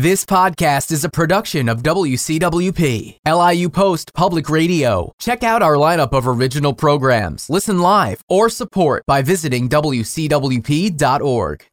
This podcast is a production of WCWP, LIU Post Public Radio. Check out our lineup of original programs, listen live, or support by visiting WCWP.org.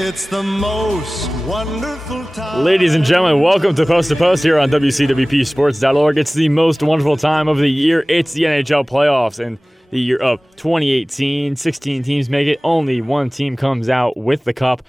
It's the most wonderful time. Ladies and gentlemen, welcome to Post to Post here on WCWPSports.org. It's the most wonderful time of the year. It's the NHL playoffs and the year of 2018. 16 teams make it. Only one team comes out with the cup.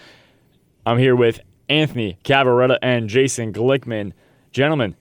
I'm here with Anthony Cavaretta and Jason Glickman. Gentlemen,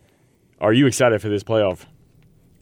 are you excited for this playoff?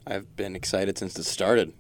I've been excited since it started.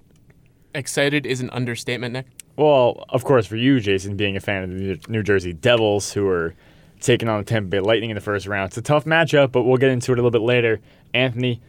Excited is an understatement, Nick. Well, of course, for you, Jason, being a fan of the New Jersey Devils, who are taking on the Tampa Bay Lightning in the first round. It's a tough matchup, but we'll get into it a little bit later. Anthony,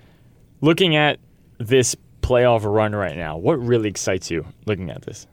looking at this playoff run right now, what really excites you looking at this?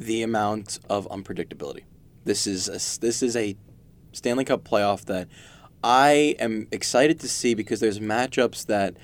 The amount of unpredictability. This is a, this is a Stanley Cup playoff that I am excited to see because there's matchups that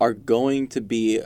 are going to be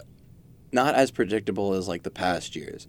not as predictable as like the past years.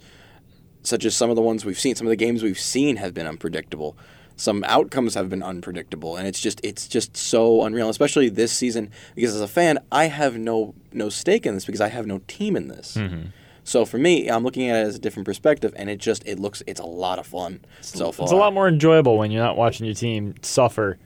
Such as some of the ones we've seen, some of the games we've seen have been unpredictable. Some outcomes have been unpredictable, and it's just it's just so unreal, especially this season. Because as a fan, I have no no stake in this because I have no team in this. So for me, I'm looking at it as a different perspective, and it just it looks it's a lot of fun so far. It's a lot more enjoyable when you're not watching your team suffer,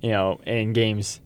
you know, in games.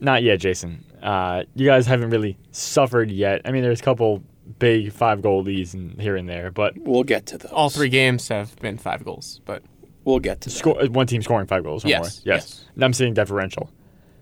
Not yet, Jason. Uh, you guys haven't really suffered yet. I mean, there's a couple big five goal leads in, here and there, but We'll get to those. All three games have been five goals, but We'll get to score, one team scoring five goals or Yes, more. Yes. yes. And I'm saying differential.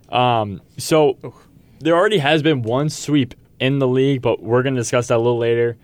Um, so there already has been one sweep in the league, but we're going to discuss that a little later.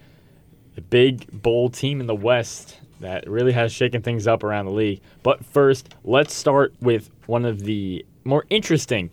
The big, bold team in the West that really has shaken things up around the league. But first, let's start with one of the more interesting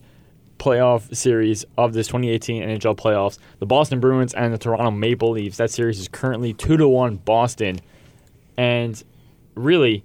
playoff series of this 2018 NHL playoffs: the Boston Bruins and the Toronto Maple Leafs. That series is currently two to one Boston, and really,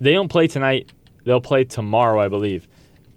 they don't play tonight. They'll play tomorrow, I believe.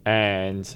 And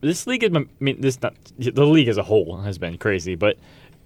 this league, is, I mean, this not the league as a whole has been crazy, but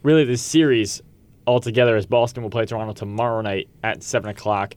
really, this series altogether, as Boston will play Toronto tomorrow night at seven o'clock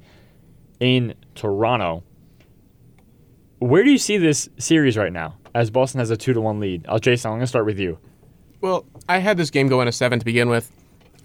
in Toronto. Where do you see this series right now? As Boston has a two to one lead. Uh, Jason, I'm going to start with you. well, I had this game going to seven to begin with.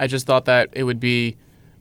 I just thought that it would be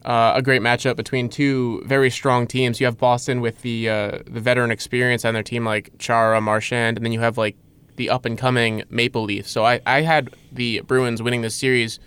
uh, a great matchup between two very strong teams. You have Boston with the uh, the veteran experience on their team, like Chara, Marchand, and then you have like the up and coming Maple Leafs. So I, I had the Bruins winning this series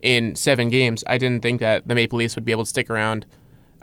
in seven games. I didn't think that the Maple Leafs would be able to stick around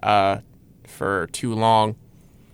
uh, for too long.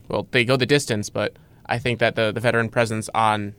Well, they go the distance, but I think that the, the veteran presence on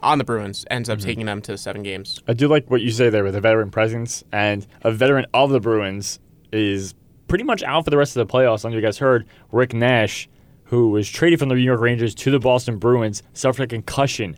on the Bruins ends up taking them to seven games. I do like what you say there with a veteran presence, and a veteran of the Bruins is pretty much out for the rest of the playoffs. I know you guys heard Rick Nash, who was traded from the New York Rangers to the Boston Bruins, suffered a concussion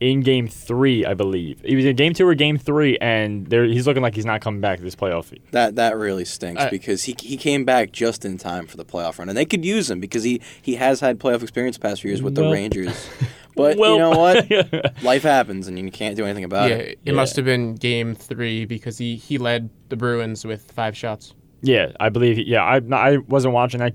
in Game Three, I believe. He was in Game Two or Game Three, and there, he's looking like he's not coming back to this playoff. That that really stinks Uh, because he he came back just in time for the playoff run, and they could use him because he he has had playoff experience the past few years with the Rangers. But Well- you know what? Life happens, and you can't do anything about yeah, it. it must have been game three because he, he led the Bruins with five shots. Yeah, I believe. Yeah, I I wasn't watching that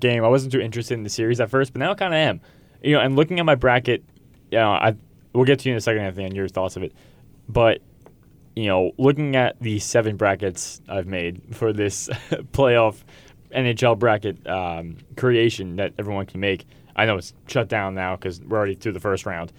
game. I wasn't too interested in the series at first, but now I kind of am. You know, and looking at my bracket, you know, I we'll get to you in a second, Anthony, on your thoughts of it. But you know, looking at the seven brackets I've made for this playoff NHL bracket um, creation that everyone can make, I know it's shut down now because we're already through the first round.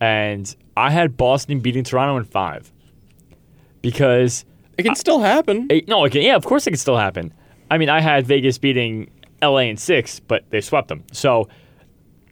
And I had Boston beating Toronto in five because It can still happen. No, okay, yeah, of course it can still happen. I mean, I had Vegas beating LA in six, but they swept them. So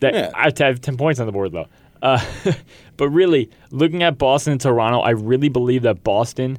that Yeah. I have to have ten points on the board though. Uh, but really, looking at Boston and Toronto, I really believe that Boston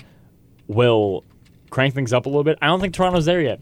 will crank things up a little bit. I don't think Toronto's there yet.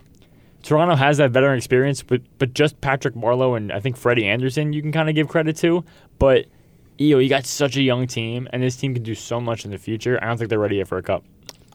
Toronto has that veteran experience, but but just Patrick Marleau and I think Freddie Andersen you can kind of give credit to. But you know, you got such a young team, and this team can do so much in the future. I don't think they're ready yet for a cup.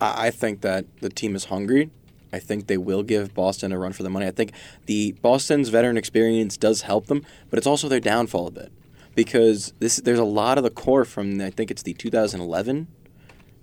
I think that the team is hungry. I think they will give Boston a run for the money. I think the Boston's veteran experience does help them, but it's also their downfall a bit because this there's a lot of the core from I think it's the 2011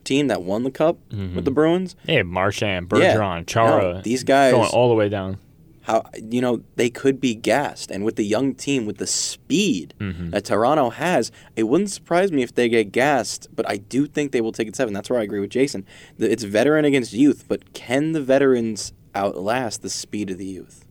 team that won the cup with mm-hmm. the Bruins. Yeah, Marchand, Yeah. Bergeron, Chara. No, these guys- going all the way down. How you know they could be gassed. And with the young team with the speed Mm-hmm. that Toronto has it wouldn't surprise me if they get gassed but I do think they will take it seven. That's where I agree with Jason. It's veteran against youth but can the veterans outlast the speed of the youth?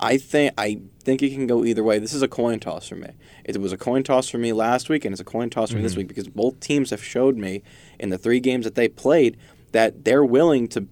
I think I think it can go either way. This is a coin toss for me. It was a coin toss for me last week and it's a coin toss for me this Mm-hmm. week because both teams have showed me in the three games that they played that they're willing to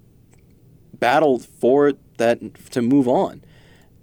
battle for that to move on.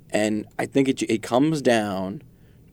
And I think it, it comes down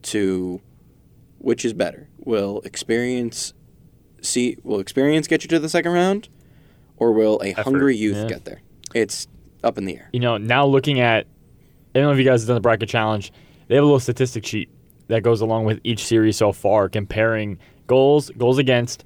to which is better. Will experience see will experience get you to the second round or will a hungry youth yeah. get there? It's up in the air. you know, now looking at, I don't know if you guys have done the bracket challenge. They have a little statistic sheet that goes along with each series so far, comparing goals, goals against,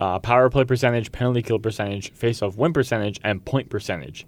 uh, power play percentage, penalty kill percentage, face-off win percentage, and point percentage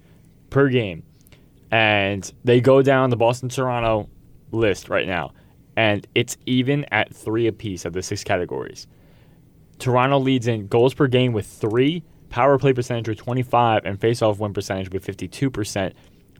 per game. And they go down the Boston Toronto list right now, and it's even at three apiece of the six categories. Toronto leads in goals per game with three, power play percentage with 25, and face-off win percentage with 52%.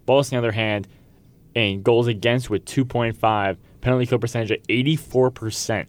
Boston, on the other hand, in goals against with 2.5, penalty kill percentage at 84%,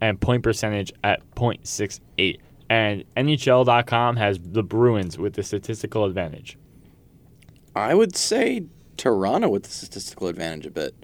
and point percentage at 0.68. And NHL.com has the Bruins with the statistical advantage. I would say Toronto with the statistical advantage a bit.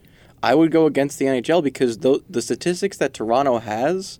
I would go against the NHL because the the statistics that Toronto has,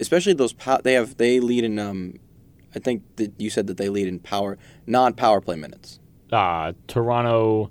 especially those pow- they have they lead in um, I think that you said that they lead in power non power play minutes. Uh, Toronto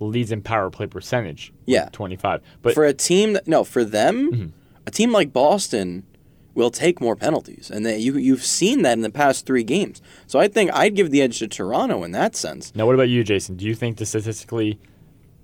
leads in power play percentage. Yeah. 25. But for a team that no for them, Mm-hmm. a team like Boston will take more penalties, and they, you you've seen that in the past three games. So I think I'd give the edge to Toronto in that sense. now, what about you, Jason? Do you think that statistically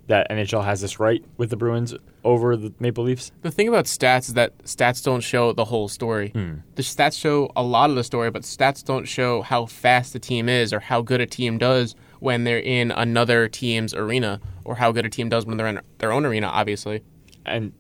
that NHL has this right with the Bruins over the Maple Leafs? The thing about stats is that stats don't show the whole story. Hmm. The stats show a lot of the story, but stats don't show how fast the team is or how good a team does when they're in another team's arena or how good a team does when they're in their own arena, obviously. And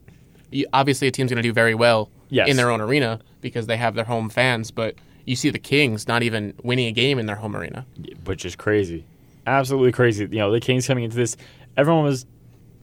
You- Obviously, a team's going to do very well Yes. in their own arena because they have their home fans, but you see the Kings not even winning a game in their home arena. which is crazy, absolutely crazy. You know, the Kings coming into this, everyone was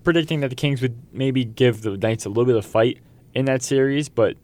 predicting that the Kings would maybe give the Knights a little bit of fight in that series, but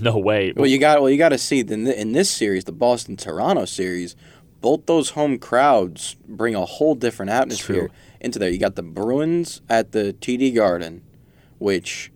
no way. Well, you got well, you got to see in, the, in this series, the Boston Toronto series, both those home crowds bring a whole different atmosphere into there. You got the Bruins at the TD Garden, which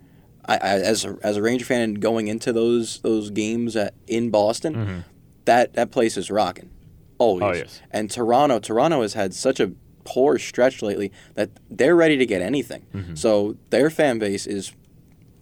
I, I as a, as a Ranger fan going into those those games at in Boston, that that place is rocking, always. Mm-hmm. Oh, yes. And Toronto, Toronto has had such a poor stretch lately that they're ready to get anything. Mm-hmm. So their fan base is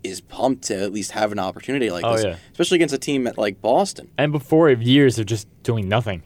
is pumped to at least have an opportunity like Oh, this, yeah. especially against a team at, like Boston. and before years of just doing nothing.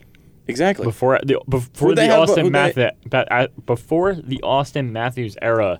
Exactly. Before the before Who'd the have- Auston Matthews before the Auston Matthews era,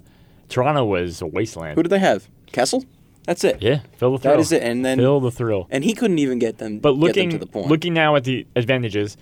Toronto was a wasteland. Who did they have? Kessel. That's it. yeah, Phil the thrill. That is it. And then Phil the thrill. and he couldn't even get them. But get looking them to the point. looking now at the advantages,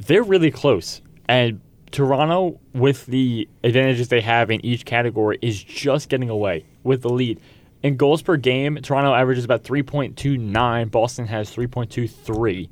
they're really close. And Toronto, with the advantages they have in each category, is just getting away with the lead. In goals per game, Toronto averages about 3.29. Boston has 3.23.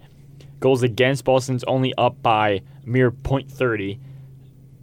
Goals against, Boston's only up by mere .30.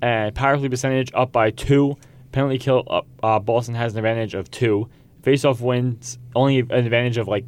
And power play percentage up by two. Penalty kill up. Uh, Boston has an advantage of two. Face-off wins only an advantage of like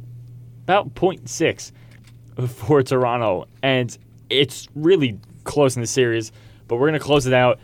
about 0.6 for Toronto, and it's really close in the series. But we're gonna close it out.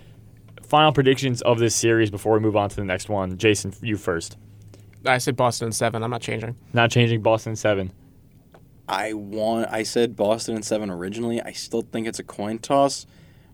Final predictions of this series before we move on to the next one. Jason, you first. I said Boston in seven. I'm not changing. Not changing Boston seven. I want. I said Boston in seven originally. I still think it's a coin toss,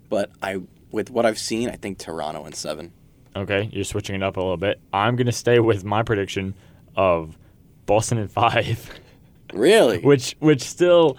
but I with what I've seen, I think Toronto in seven. Okay, you're switching it up a little bit. I'm gonna stay with my prediction of Boston in five, Really? which which still,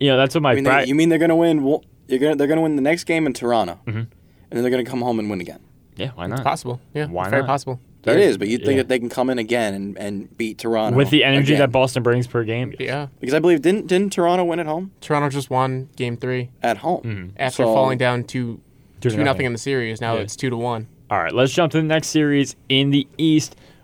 you know, that's what my I mean, they, you mean they're gonna win? You're gonna they're gonna win the next game in Toronto, Mm-hmm. and then they're gonna come home and win again. yeah, why It's not? possible. Yeah, Why it's very not? possible. It Very- but you think yeah. that they can come in again and, and beat Toronto with the energy again. that Boston brings per game. Yeah. because I believe didn't didn't Toronto win at home Toronto just won game three at home Mm-hmm. after So- falling down to Two two, nothing. nothing. in the series. Now Yeah. it's two to one. All right, let's jump to the next series. In the East,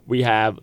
we have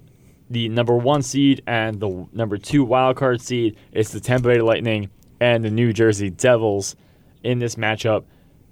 the number one seed and the number two wild card seed. It's the Tampa Bay Lightning and the New Jersey Devils in this matchup.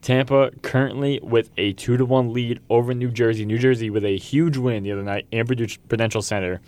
Tampa currently with a two to one lead over New Jersey. New Jersey with a huge win the other night in Prud- Prudential Center.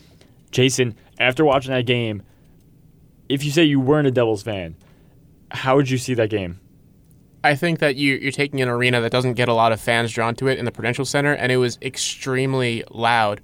Jason, after watching that game, if you say you weren't a Devils fan, how would you see that game? I think that you, you're taking an arena that doesn't get a lot of fans drawn to it in the Prudential Center, and it was extremely loud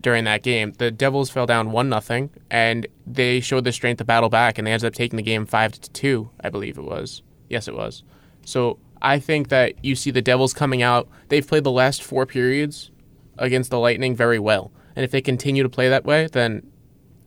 during that game. The Devils fell down one nothing, and they showed the strength to battle back, and they ended up taking the game five to two, I believe it was. Yes, it was. So I think that you see the Devils coming out. They've played the last four periods against the Lightning very well, and if they continue to play that way, then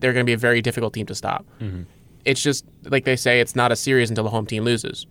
they're going to be a very difficult team to stop. Mm-hmm. It's just like they say, it's not a series until the home team loses.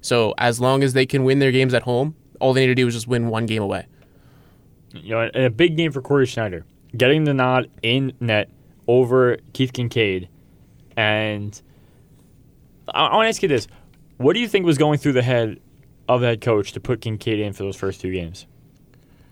So as long as they can win their games at home, all they need to do is just win one game away. You know, and a big game for Cory Schneider, getting the nod in net over Keith Kinkaid, and I, I want to ask you this: What do you think was going through the head of the head coach to put Kinkaid in for those first two games?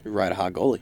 Right, a hot goalie.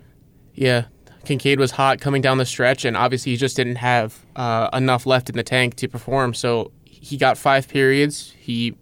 Yeah, Kinkaid was hot coming down the stretch, and obviously he just didn't have uh, enough left in the tank to perform. So he got five periods. He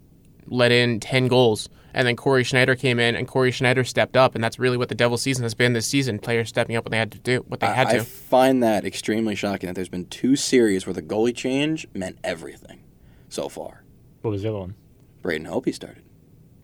let in ten goals, and then Cory Schneider came in, and Cory Schneider stepped up, and that's really what the Devil season has been this season: players stepping up when they had to do what they had I, I to. find that extremely shocking that there's been two series where the goalie change meant everything so far. What was the other one? Braden Hope he started.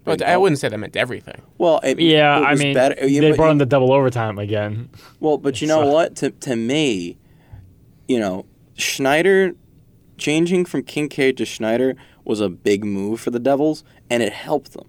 but Braden I Hope- wouldn't say that meant everything. Well, it, Yeah, it I mean, better- yeah, they but brought you- in the double overtime again. Well, but you know So- what? To to me, you know, Schneider changing from Kinkaid to Schneider was a big move for the Devils, and it helped them.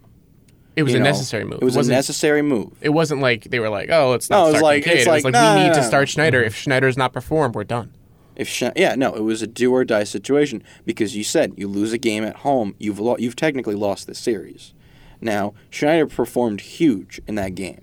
It was you a know. necessary move. It was a necessary move. It wasn't like they were like, "Oh, let's No, not it start like- Kinkaid." it's it was like, like, no, we need no, to start Schneider. If Schneider's not performed, we're done. If Schne- yeah, no, it was a do or die situation because you said you lose a game at home, you've lo- you've technically lost the series. Now Schneider performed huge in that game,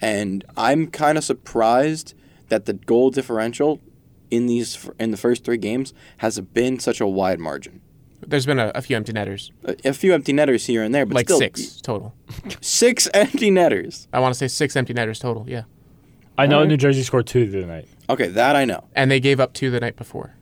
and I'm kind of surprised that the goal differential in these in the first three games has been such a wide margin. There's been a, a few empty netters, A, a few empty netters here and there, but like still, six total. six empty netters. I want to say six empty netters total. Yeah, I know Alright. New Jersey scored two the other night. Okay, that I know. and they gave up two the night before,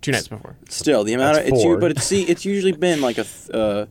two nights before. Still, the amount That's of it's u- four. but it's see it's usually been like a th- uh,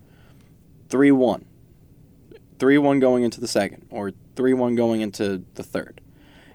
three one, three one going into the second, or three one going into the third.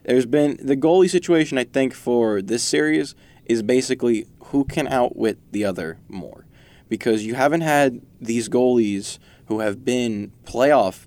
There's been the goalie situation. I think for this series is basically who can outwit the other more, because you haven't had these goalies who have been playoff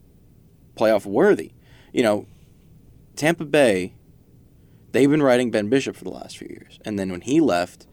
playoff worthy. You know, Tampa Bay. They've been riding Ben Bishop for the last few years, and then when he left.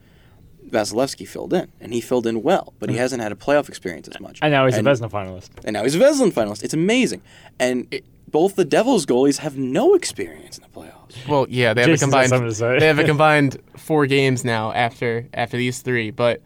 Vasilevskiy filled in, and he filled in well, but he mm. hasn't had a playoff experience as much. And now he's and, a Vezina finalist. and now he's a Vezina finalist. It's amazing, and it, both the Devils goalies have no experience in the playoffs. Well, yeah, they have Jason's a combined. something to say. they have a combined four games now after after these three. But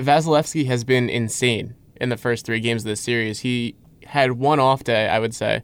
Vasilevskiy has been insane in the first three games of this series. He had one off day, I would say,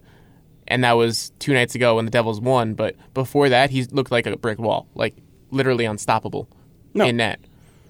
and that was two nights ago when the Devils won. But before that, he looked like a brick wall, like literally unstoppable No. in net.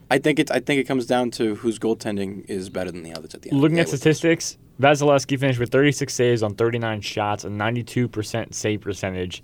I think it's. I think it comes down to whose goaltending is better than the others at the end. of Looking the at day with statistics, Vasilevskiy finished with 36 saves on 39 shots, a 92% save percentage.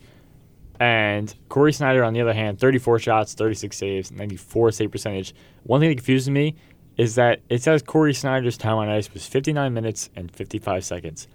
And Cory Snyder, on the other hand, 34 shots, 36 saves, 94 save percentage. One thing that confuses me is that it says Cory Snyder's time on ice was 59 minutes and 55 seconds.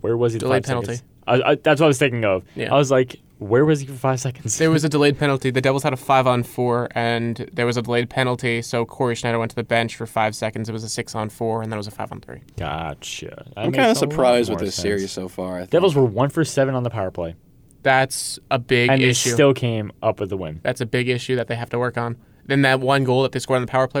Where was he? the Delayed five seconds? penalty. I, I, that's what I was thinking of. Yeah. I was like, where was he for five seconds? There was a delayed penalty. The Devils had a five on four, and there was a delayed penalty. So Cory Schneider went to the bench for five seconds. It was a six on four, and then it was a five on three. Gotcha. That I'm kind of surprised with this sense. series so far. I think. Devils were one for seven on the power play, That's a big and they still came up with the win. That's a big issue that they have to work on. Then that one goal that they scored on the power play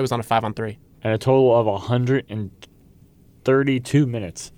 was on a five on three. and a total of 132 minutes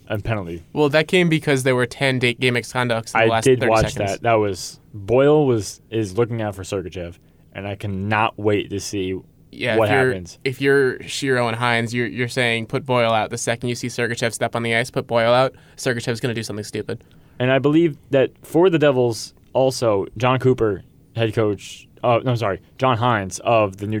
and penalty. Well, that came because there were ten date game misconducts in the I last did 30 watch seconds. that. That was Boyle was is looking out for Sergachev, and I cannot wait to see Yeah, what if you're, happens. If you're Shero and Hynes, you're you're saying put Boyle out. The second you see Sergachev step on the ice, put Boyle out. Sergachev's going to do something stupid. And I believe that for the Devils, also John Cooper, head coach. Uh, no, sorry, John Hynes of the New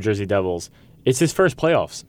Jersey Devils. It's his first playoffs,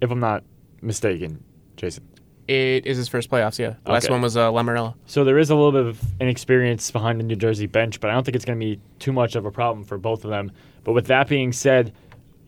if I'm not mistaken, Jason. It is his first playoffs. Yeah, the last one was uh, Lamoriello. So there is a little bit of inexperience behind the New Jersey bench, but I don't think it's going to be too much of a problem for both of them. But with that being said,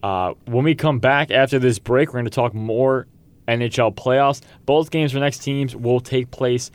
uh, when we come back after this break, we're going to talk more NHL playoffs. Both games for next teams will take place.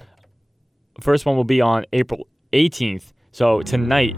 First one will be on April 18th. So tonight,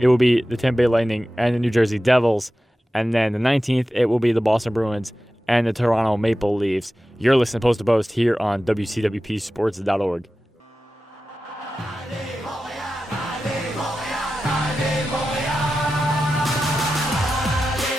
it will be the Tampa Bay Lightning and the New Jersey Devils. And then the 19th, it will be the Boston Bruins and the Toronto Maple Leafs. You're listening to Post to Post here on WCWPSports.org.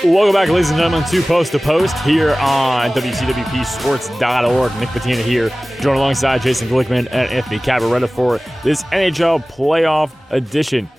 Welcome back, ladies and gentlemen, to Post to Post here on WCWPSports.org. Nick Patina here, joined alongside Jason Glickman and Anthony Cavaretta for this NHL playoff edition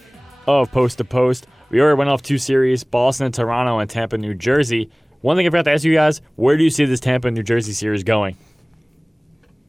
of Post to Post. We already went off two series Boston, and Toronto, and Tampa, New Jersey. One thing I forgot to ask you guys where do you see this Tampa, New Jersey series going?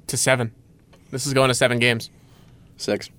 To seven. This is going to seven games. Six.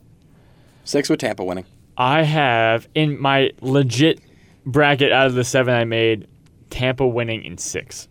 Six with Tampa winning. I have in my legit bracket out of the seven I made, Tampa winning in six.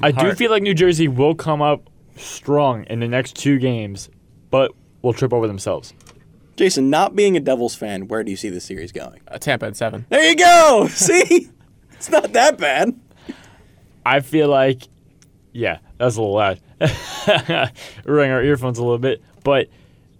I do feel like New Jersey will come up strong in the next two games, but will trip over themselves. Jason, not being a Devils fan, where do you see the series going? Uh, Tampa at seven. There you go. See, it's not that bad. I feel like, yeah, that's a little loud. Ring our earphones a little bit, but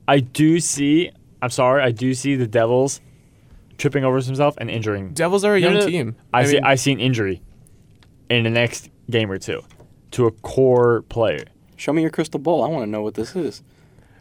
I do see. I'm sorry, I do see the Devils tripping over himself and injuring. Devils are a No, young no, no. team. I, see. mean, I see an injury in the next game or two to a core player. Show me your crystal ball. I want to know what this is.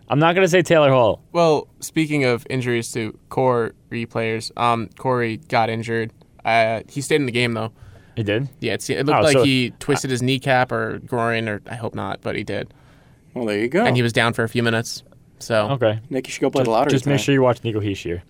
I'm not gonna say Taylor Hall. Well, speaking of injuries to core players, um, Corey got injured. Uh, he stayed in the game though. He did. Yeah, it's, it looked Oh, like so- he twisted his kneecap or groin, or I hope not, but he did, Well, there you go. and he was down for a few minutes. So Okay. Nick, you should go play Just, the lottery. just make sure you watch Nico Hischier.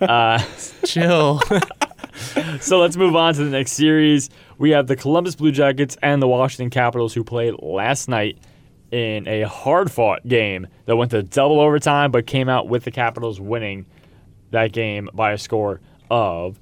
uh, chill. so let's move on to the next series. We have the Columbus Blue Jackets and the Washington Capitals, who played last night in a hard-fought game that went to double overtime, but came out with the Capitals winning that game by a score of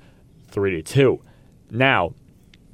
three to two. Now,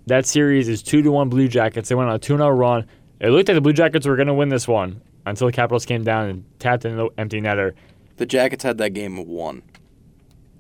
that series is two to one Blue Jackets. They went on a two 0 run. It looked like the Blue Jackets were going to win this one until the Capitals came down and tapped in the empty netter. The Jackets had that game won.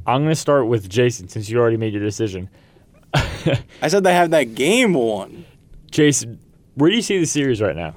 I'm going to start with Jason since you already made your decision. I said they have that game won. Jason, where do you see the series right now?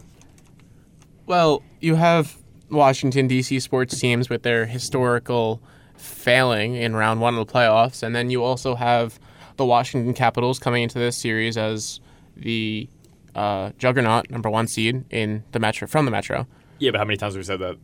Well, you have Washington D.C. sports teams with their historical failing in round one of the playoffs, and then you also have the Washington Capitals coming into this series as the uh, juggernaut number one seed in the metro from the metro. Yeah, but how many times have we said that?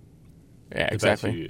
Yeah, exactly,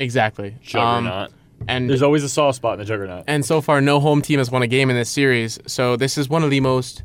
exactly. Um, Juggernaut. and There's always a soft spot in the juggernaut. and so far, no home team has won a game in this series. So this is one of the most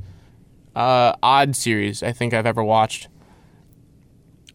uh, odd series I think I've ever watched.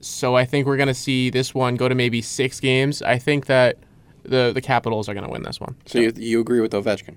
So I think we're gonna see this one go to maybe six games. I think that the the Capitals are gonna win this one. So you, you agree with Ovechkin?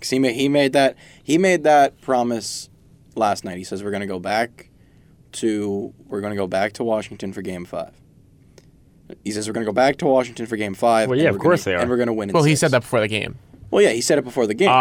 'Cause he made he made that he made that promise last night. He says we're going to go back to we're going to go back to Washington for Game Five. He says we're going to go back to Washington for Game Five. Well, yeah, of course gonna, they are. and we're going to win. in Well, he six. said that before the game. Well, yeah, he said it before the game. Oh,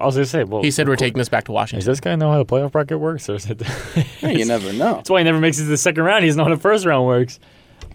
I was gonna say. Well, He said we're taking this back to Washington. Does this guy know how the playoff bracket works, or is it? Yeah, you never know. That's why he never makes it to the second round. He doesn't know how the first round works.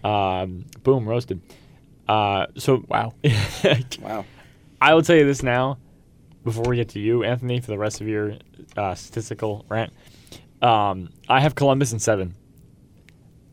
Um, boom, roasted. Uh, so Wow. Wow. I will tell you this now, before we get to you, Anthony, for the rest of your uh, statistical rant. Um, I have Columbus in seven.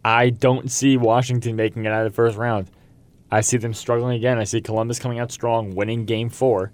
I don't see Washington making it out of the first round. I see them struggling again. I see Columbus coming out strong, winning game four,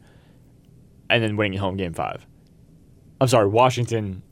and then winning at home game five. I'm sorry, Washington.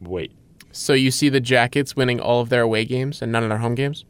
Wait, So you see the Jackets winning all of their away games and none of their home games.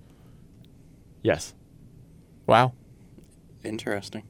yes. Wow. Interesting.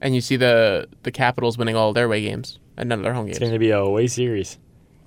And you see the the Capitals winning all of their away games and none of their home games. It's going to be a away series.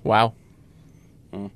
Wow. Hmm.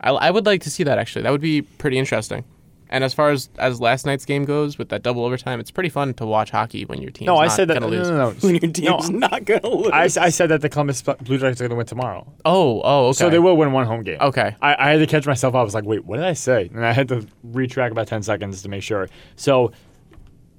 I, I would like to see that actually. That would be pretty interesting. And as far as as last night's game goes, with that double overtime, it's pretty fun to watch hockey when your team's No, I not said that. gonna No, lose. no, no. When your team's No, not going to lose. I, I said that the Columbus Blue Jackets are going to win tomorrow. Oh, oh, okay. So they will win one home game. Okay. I, I had to catch myself. I was like, wait, what did I say? And I had to retrack about 10 seconds to make sure. So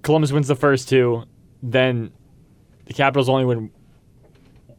Columbus wins the first two. Then the Capitals only win.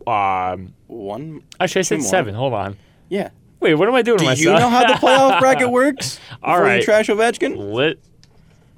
Um, One. actually, I Two said more. seven. Hold on. Yeah. Wait, what am I doing Do to you know how the playoff bracket works? All Before you trash Ovechkin? Lit.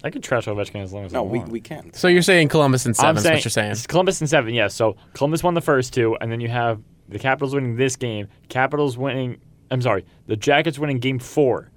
I could trash Ovechkin as long as No, I we, want. we can't. So you're saying Columbus and I'm seven? is saying, what you're saying? it's Columbus in seven, yes. So Columbus won the first two, and then you have The Capitals winning this game. Capitals winning. I'm sorry. The Jackets winning Game Four,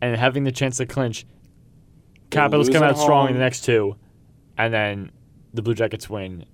and having the chance to clinch. Capitals lose come out strong in the next two, and then the Blue Jackets win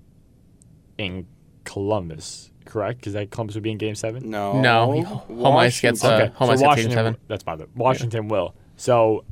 in Columbus. Correct? Because that Columbus would be in Game Seven. No. No, he- home ice gets, Washington. uh, Okay, home so ice at Washington. Game Seven. That's my bad. Washington will. So,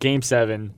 Game Seven,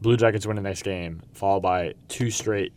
Blue Jackets win the next game, followed by two straight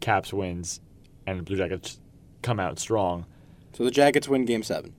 Caps wins, and the Blue Jackets come out strong. So the Jackets win Game Seven.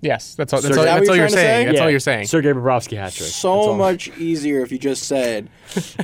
Yes, that's all. That's is all, that that's all you're you're trying to saying. say? That's all you're saying. Sergei Bobrovsky hat trick. So much easier if you just said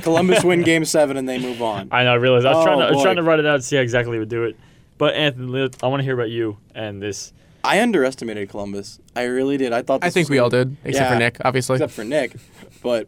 Columbus win Game Seven and they move on. I know. I realized. I was Oh, trying to. I was trying to write it out to see how exactly it would do it. But Anthony, I want to hear about you and this. I underestimated Columbus. I really did. I thought. I think was we all gonna- did, except Yeah, for Nick, obviously. except for Nick. But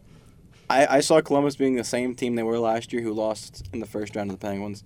I, I saw Columbus being the same team they were last year, who lost in the first round of the Penguins.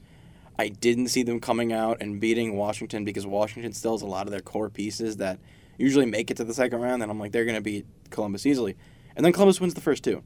I didn't see them coming out and beating Washington because Washington still has a lot of their core pieces that usually make it to the second round, and I'm like, they're going to beat Columbus easily. And then Columbus wins the first two.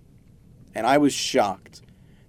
And I was shocked.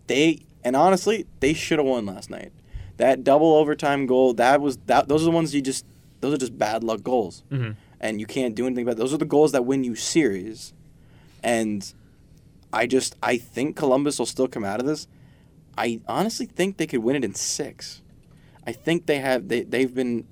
They and honestly, they should have won last night. That double overtime goal, that was that those are the ones you just those are just bad luck goals. Mhm. And you can't do anything about It. those are the goals that win you series. And I just I think Columbus will still come out of this. I honestly think they could win it in six. I think they have they they've been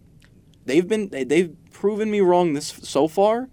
they've been they, they've proven me wrong this so far.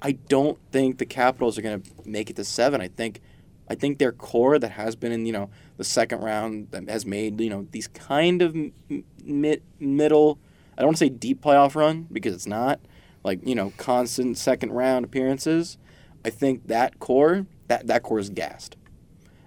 I don't think the Capitals are going to make it to seven. I think I think their core that has been in you know the second round that has made you know these kind of mid middle. I don't want to say deep playoff run because it's not like you know constant second round appearances. I think that core that that core is gassed,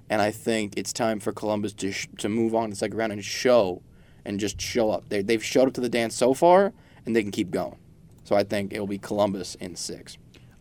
and I think it's time for Columbus to sh- to move on to second round and show and just show up. They they've showed up to the dance so far, and they can keep going. So I think it will be Columbus in six.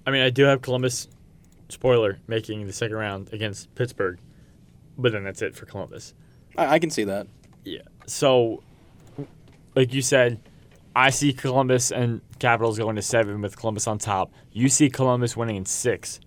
I mean, I do have Columbus. Spoiler: making the second round against Pittsburgh, but then that's it for Columbus. I, I can see that. Yeah. So, like you said, I see Columbus and Capitals going to seven with Columbus on top. You see Columbus winning in six,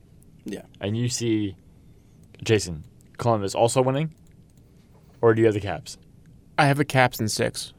Yeah. and you see Jason Columbus also winning, or do you have the Caps? I have the Caps in six.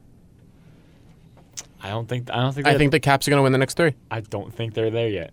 I don't think. I don't think. I think the Caps are going to win the next three. I don't think they're there yet.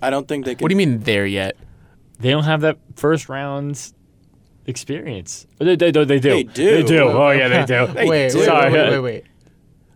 I don't think they can. What do you mean there yet? They don't have that first round experience. They, they, they, they do. They do. They do. Oh yeah, they do. They wait, do. wait, Sorry. wait, wait, wait.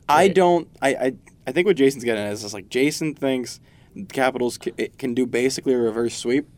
I don't. I, I I think what Jason's getting at is just like Jason thinks Capitals can, it can do basically a reverse sweep,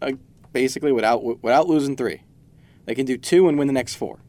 uh, basically without without losing three. They can do two and win the next four.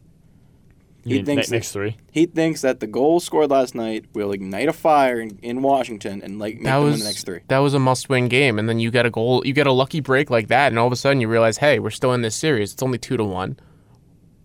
You He mean thinks ne- next three. He thinks that the goal scored last night will ignite a fire in, in Washington and like make That them was win the next three. that was a must-win game, and then you get a goal, you get a lucky break like that, and all of a sudden you realize, hey, we're still in this series. It's only two to one.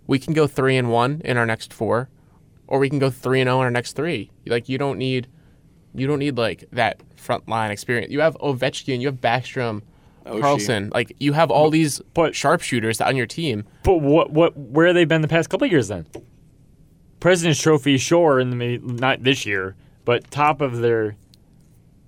We can go three and one in our next four, or we can go three and zero in our next three. Like you don't need, you don't need like that front line experience. You have Ovechkin, you have Backstrom, oh, Oshie. Carlson. Like you have all these But- sharpshooters on your team. But what what where have they been the past couple of years then? President's Trophy, sure, in the may- not this year, but top of their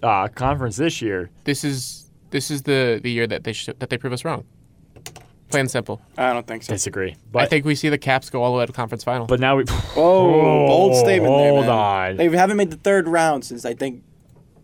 uh, conference this year. This is this is the the year that they sh- that they prove us wrong. Plain and simple. I don't think so. Disagree, but I think we see the Caps go all the way to conference final. but now we. Whoa, bold statement there, Hold man. on. They haven't made the third round since I think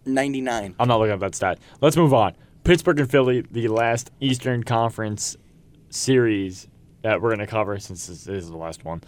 '99. I'm not looking at that stat. Let's move on. Pittsburgh and Philly, the last Eastern Conference series that we're going to cover since this is the last one.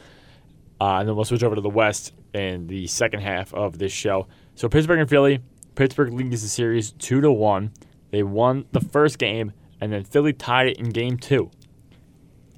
Uh, and then we'll switch over to the West in the second half of this show. So Pittsburgh and Philly, Pittsburgh leads the series two to one. They won the first game, and then Philly tied it in game two.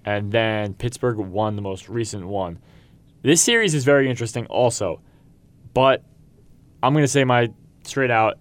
And then Pittsburgh won the most recent one. This series is very interesting, also, but I'm to say my straight out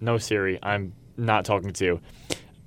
no Siri. I'm not talking to you.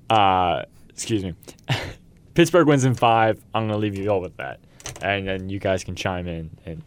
Uh, excuse me. Pittsburgh wins in five. I'm gonna leave you all with that, and then you guys can chime in. And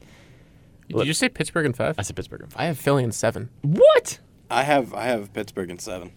Did you say Pittsburgh in five? I said Pittsburgh in five. I have Philly in seven. What? I have I have Pittsburgh in seven.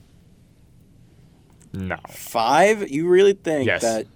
No. Five? You really think Yes. that?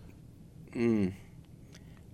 Hmm.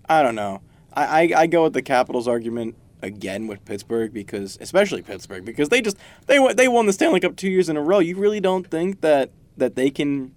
I don't know. I, I, I go with the Capitals argument again with Pittsburgh because, especially Pittsburgh, because they just they they won the Stanley Cup two years in a row. You really don't think that that they can?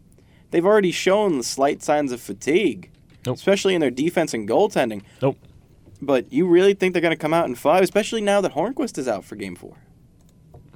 They've already shown the slight signs of fatigue, Nope. especially in their defense and goaltending. Nope. But you really think they're going to come out in five, especially now that Hornqvist is out for Game Four?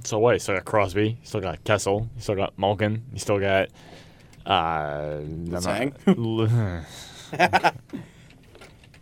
So what? You still got Crosby. You still got Kessel. You still got Malkin. You still got. Uh?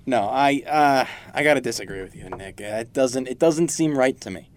No, I uh, I gotta disagree with you, Nick. It doesn't it doesn't seem right to me.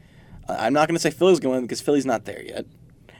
Uh, I'm not gonna say Philly's going because Philly's not there yet.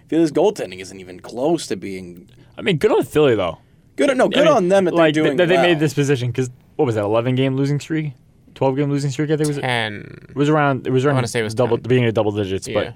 Philly's goaltending isn't even close to being I mean, good on Philly though. Good. No, good I mean, on them that like, they're doing that they well. made this position because what was that? Eleven game losing streak, twelve game losing streak. I think it was. And It was around. It was around. I wanna say it was double. 10. The beginning of double digits, Yeah. but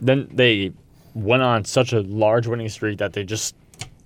then they went on such a large winning streak that they just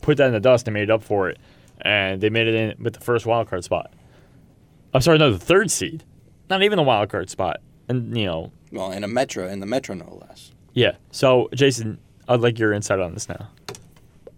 put that in the dust and made up for it, and they made it in with the first wild card spot. I'm sorry, no, the third seed, not even the wild card spot, and you know, Well, in a metro, in the metro, no less. yeah. So, Jason, I'd like your insight on this now.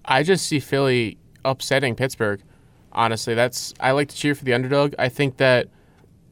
I just see Philly upsetting Pittsburgh. Honestly, that's I like to cheer for the underdog. I think that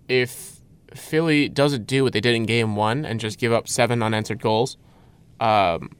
if Philly doesn't do what they did in Game One and just give up seven unanswered goals, um,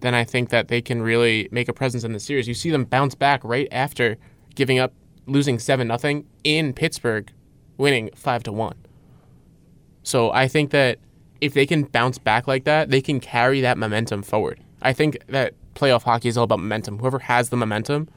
then I think that they can really make a presence in the series. You see them bounce back right after giving up, losing seven nothing in Pittsburgh, winning five to one. So I think that if they can bounce back like that, they can carry that momentum forward. I think that playoff hockey is all about momentum. Whoever has the momentum,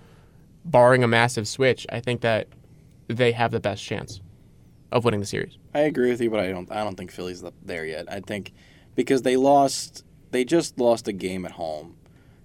barring a massive switch, I think that they have the best chance of winning the series. I agree with you, but I don't. I don't think Philly's there yet. I think because they lost, they just lost a game at home.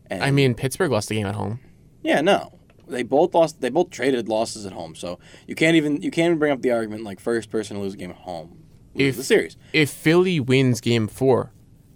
And I mean, Pittsburgh lost the game at home. yeah, no, they both lost. They both traded losses at home, so you can't even you can't even bring up the argument like first person to lose a game at home If- the series. If Philly wins game four,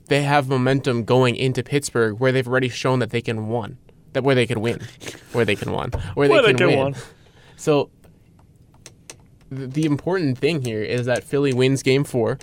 they have momentum going into Pittsburgh where they've already shown that they can win. That where they can win. where they can win. Where they Where they can, can win. win. So th- the important thing here is that Philly wins game four.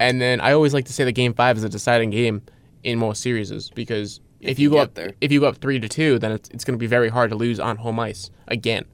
And then I always like to say that game five is a deciding game in most series because if, If you you go up there. if you go up three to two, then it's, it's going to be very hard to lose on home ice again.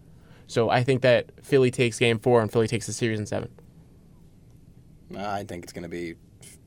So I think that Philly takes game four and Philly takes the series in seven. I think it's going to be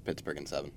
Pittsburgh in seven.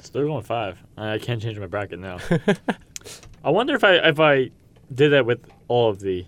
So they're going five. I can't change my bracket now. I wonder if I if I did that with all of the.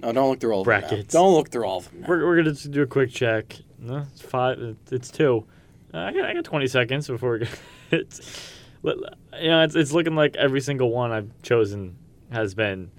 No, don't look through all of them. now. Brackets. Don't look through all of them. now. We're, we're gonna just do a quick check. No, it's five. It's two. Uh, I got I got 20 seconds before we go. it's you know it's it's looking like every single one I've chosen has been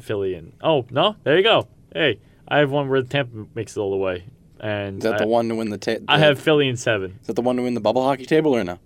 Philly and oh no there you go. Hey, I have one where Tampa makes it all the way, and Is that I, the one to win the? I have Philly in seven. Is that the one to win the bubble hockey table or no?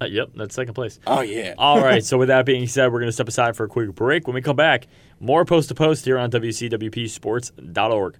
Uh, yep, that's second place. Oh yeah. All right. So with that being said, we're going to step aside for a quick break. When we come back, more post to post here on WCWPSports.org.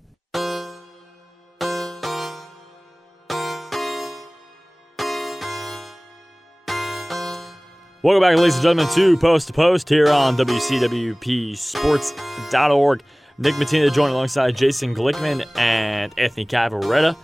Welcome back, ladies and gentlemen, to Post to Post here on WCWPSports.org. Nick Matina joined alongside Jason Glickman and Anthony Cavaretta.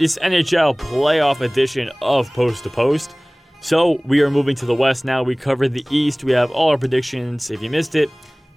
This NHL playoff edition of Post to Post. So we are moving to the West now. We covered the East. We have all our predictions. If you missed it,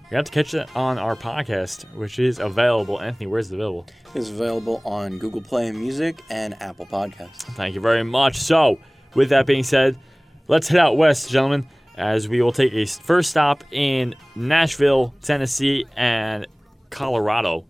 you have to catch it on our podcast, which is available. Anthony, where's it available? It's available on Google Play Music and Apple Podcasts. Thank you very much. So, with that being said, let's head out west, gentlemen, as we will take a first stop in Nashville, Tennessee, and Colorado.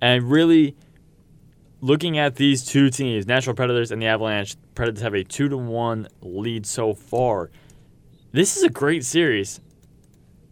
And really looking at these two teams, Nashville Predators and the Avalanche, Predators have a 2 to 1 lead so far. This is a great series.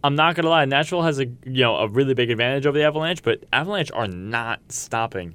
I'm not gonna lie, Nashville has a you know a really big advantage over the Avalanche, but Avalanche are not stopping.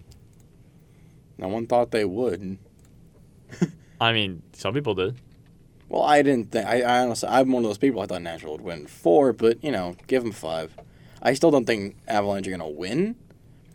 No one thought they would. I mean, some people did. Well, I didn't think. I, I honestly, I'm one of those people. I thought Nashville would win four, but you know, give them five. I still don't think Avalanche are gonna win.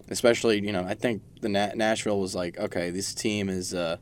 Especially, you know, I think the Na- Nashville was like, okay, this team is. uh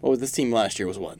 What was this team last year? Was what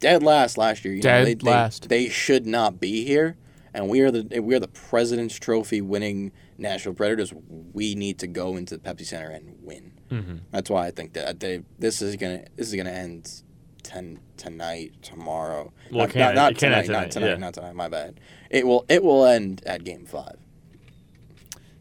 dead last last year. You know, Dead they, they- last. They, should not be here, and we are the we are the President's Trophy winning Nashville Predators. We need to go into the Pepsi Center and win. Mm-hmm. That's why I think that they this is gonna this is gonna end ten tonight tomorrow. Well, not, can't- not, it can't tonight, end not tonight, tonight, yeah. not tonight. My bad. It will it will end at game five.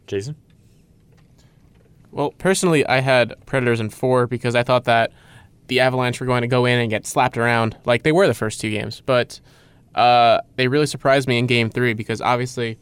Jason? Well, personally, I had Predators in four because I thought that the Avalanche were going to go in and get slapped around like they were the first two games. But uh, they really surprised me in game three because obviously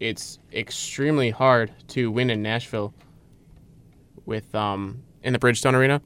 it's extremely hard to win in Nashville with um in the Bridgestone Arena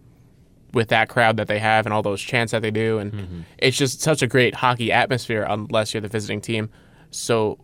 with that crowd that they have and all those chants that they do and it's just such a great hockey atmosphere unless you're the visiting team. So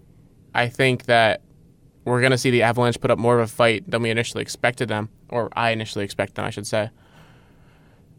I think that we're going to see the Avalanche put up more of a fight than we initially expected them or I initially expected them, I should say.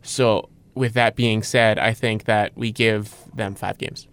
So with that being said, I think that we give them 5 games.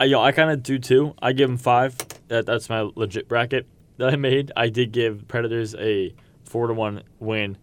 Uh, yo, I kind of do too. I give them five. That, that's my legit bracket that I made. I did give Predators a four to one win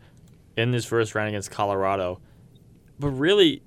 in this first round against Colorado. But really,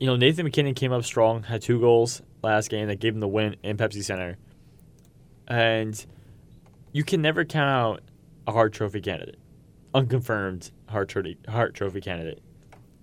you know, Nathan MacKinnon came up strong, had two goals last game that gave him the win in Pepsi Center. And you can never count out a Hart Trophy candidate, unconfirmed Hart Trophy, Hart Trophy candidate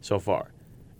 so far.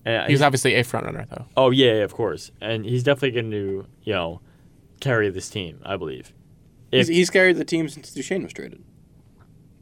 And He's obviously a front runner though. Oh yeah, yeah, of course, and he's definitely going to you know carry this team. I believe. He's, he's carried the team since Duchene was traded.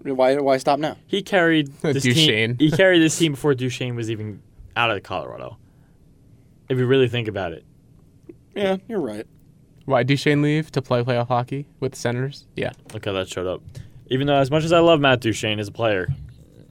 Why why stop now? he carried this Duchene. team, he carried this team before Duchene was even out of Colorado. If you really think about it, Yeah, you're right. Why Duchene leave to play playoff hockey with the Senators? Yeah. look how that showed up. Even though, as much as I love Matt Duchene as a player,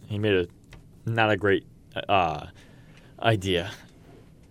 he made a not a great uh, idea.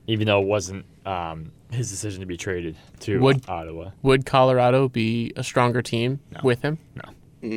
Even though it wasn't um, his decision to be traded to Would- Ottawa. Would Colorado be a stronger team with him? No,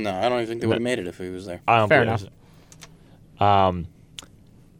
I don't even think they would have made it if he was there. I don't Fair believe it. Um,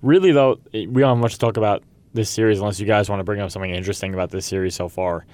really though, we don't have much to talk about this series unless you guys want to bring up something interesting about this series so far.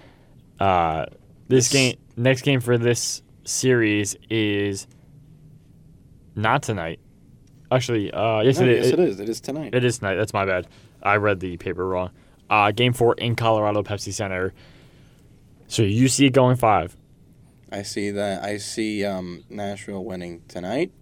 Uh, this This- game, next game for this series is not tonight. Actually, uh, yes, No, it, yes, it- it is. It is tonight. it is tonight. That's my bad. I read the paper wrong. Uh, game four in Colorado Pepsi Center. So you see it going five. I see that. I see um, Nashville winning tonight,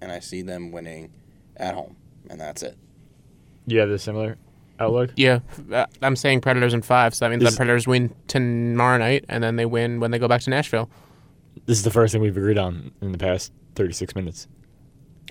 and I see them winning at home, and that's it. You have the similar outlook. Yeah. Uh, I'm saying Predators in five, so that means This- the Predators win tomorrow night, and then they win when they go back to Nashville. This is the first thing we've agreed on in the past 36 minutes.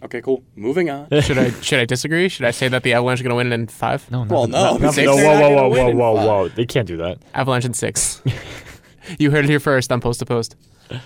Okay, cool. Moving on. Should I should I disagree? Should I say that the Avalanche are going to win in five? No, Well, nothing- no, nothing- because no, they're whoa, not whoa, whoa, whoa, whoa, whoa! They can't do that. Avalanche in six. you heard it here first on Post to Post.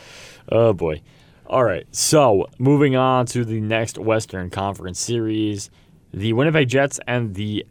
Oh boy. All right. So moving on to the next Western Conference series, the Winnipeg Jets and the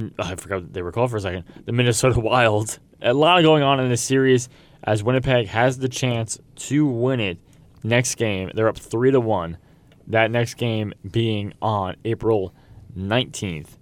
oh, I forgot what they were called for a second. The Minnesota Wild. A lot going on in this series as Winnipeg has the chance to win it next game. They're up three to one. That next game being on April nineteenth.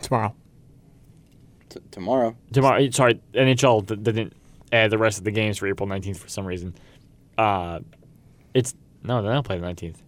Tomorrow. T- tomorrow. tomorrow. Sorry, NHL d- didn't add the rest of the games for April nineteenth for some reason. Uh, it's no, they don't play the nineteenth.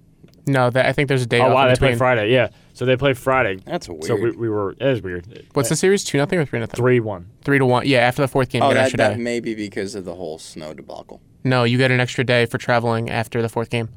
No, that, I think there's a day Oh off wow, in they play between. Friday. Yeah, so they play Friday. That's weird. So we, we were it is weird. What's the series? Two nothing or three nothing? Three one. Three to one. Yeah, after the fourth game, you oh, get an that, extra that day. may be because of the whole snow debacle. No, you get an extra day for traveling after the fourth game.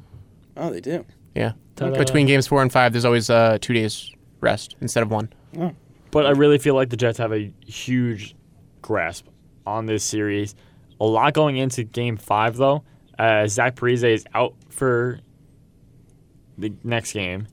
Oh, they do. Yeah. Ta-da. Between games four and five, there's always uh, two days rest instead of one. But I really feel like the Jets have a huge grasp on this series. A lot going into Game Five though. Uh, Zach Parise is out for the next game,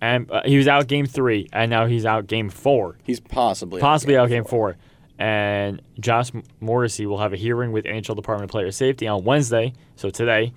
and uh, he was out Game Three, and now he's out Game Four. He's possibly possibly out out game four. And Josh Morrissey will have a hearing with NHL Department of Player Safety on Wednesday, so today.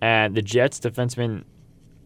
And the Jets defenseman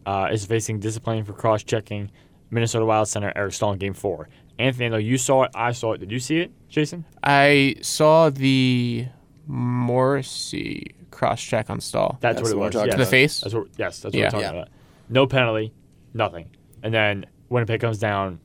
uh, is facing discipline for cross-checking Minnesota Wild center Eric Staal in Game Four. Anthony, I know you saw it. I saw it. Did you see it, Jason? I saw the Morrissey cross check on Staal. That's, That's what it we're was. talking yes. To the face? That's what, yes, that's what Yeah. we're talking Yeah. about. No penalty, nothing. And then Winnipeg comes down,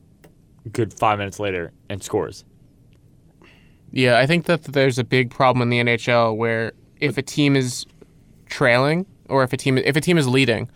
good five minutes later, and scores. Yeah, I think that there's a big problem in the NHL where if a team is trailing or if a team if a team is leading,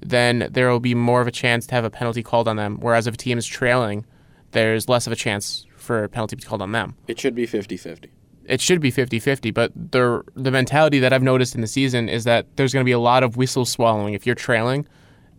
then there will be more of a chance to have a penalty called on them. Whereas if a team is trailing, there's less of a chance for a penalty to be called on them. It should be 50-50. It should be 50-50, but the the mentality that I've noticed in the season is that there's going to be a lot of whistle swallowing. If you're trailing,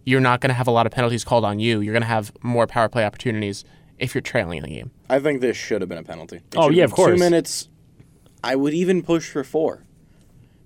you're not going to have a lot of penalties called on you. You're going to have more power play opportunities if you're trailing in the game. I think this should have been a penalty. It Oh, yeah, have of course. Two minutes. I would even push for four,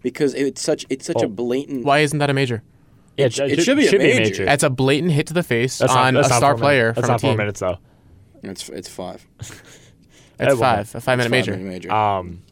because it's such it's such Oh. a blatant. Why isn't that a major? Yeah, It sh- it should be a major. That's a blatant hit to the face That's not- on that's a star player minutes. That's from a not four minutes though. It's it's five. It's well, five, a five minute It's major. five-minute major. Um,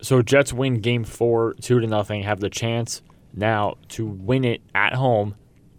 So Jets win Game Four, two to nothing. Have the chance now to win it at home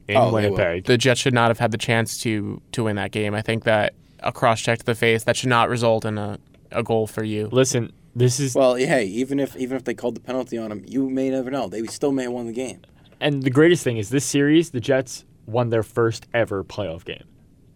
in Oh, they will. Winnipeg. The Jets should not have had the chance to to win that game. I think that a cross check to the face that should not result in a, a goal for you. Listen, this is Well, hey, even if even if they called the penalty on him, you may never know. They still may have won the game. and the greatest thing is this series. The Jets won their first ever playoff game,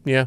Yeah.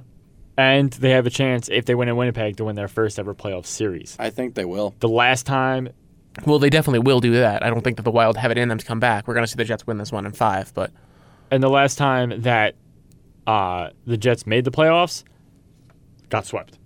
And they have a chance if they win in Winnipeg to win their first ever playoff series. I think they will. The last time Well, they definitely will do that. I don't think that the Wild have it in them to come back. We're going to see the Jets win this one in five, but and the last time that uh, the Jets made the playoffs, got swept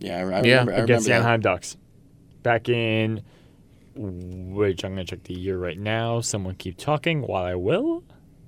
Yeah, I, I Yeah, remember. I against the that. Anaheim Ducks back in. Which I'm gonna check the year right now. Someone keep talking while I will.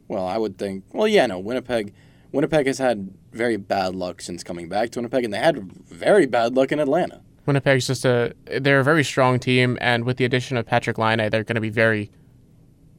Well, I would think. Well, yeah, no. Winnipeg, Winnipeg has had very bad luck since coming back to Winnipeg, and they had very bad luck in Atlanta. Winnipeg's just a they're a very strong team, and with the addition of Patrik Laine, they're going to be very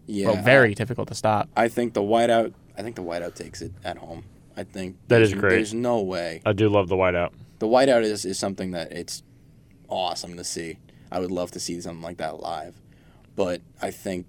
Yeah, well, very difficult to stop. I think the whiteout. I think the whiteout takes it at home. I think that is great. There's no way I do love the whiteout. the whiteout is is something that it's awesome to see. I would love to see something like that live, but I think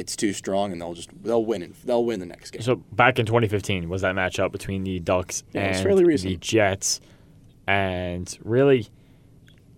it's too strong, and they'll just they'll win it. They'll win the next game. So back in 2015 was that matchup between the Ducks Yeah, and the. Jets, and really,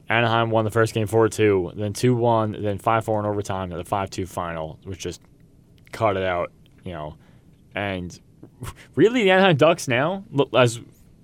Anaheim won the first game four two, then two one, then five four in overtime, and the five two final, which just cut it out, you know, and really the Anaheim Ducks now, look, as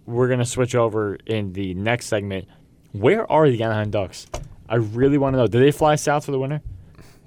we're gonna switch over in the next segment, where are the Anaheim Ducks? I really want to know. Did they fly south for the winter?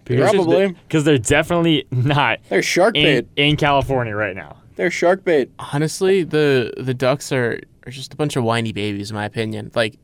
Probably. because they're definitely not They're shark in, bait. in California right now. They're shark bait. Honestly, the the Ducks are, are just a bunch of whiny babies, in my opinion. Like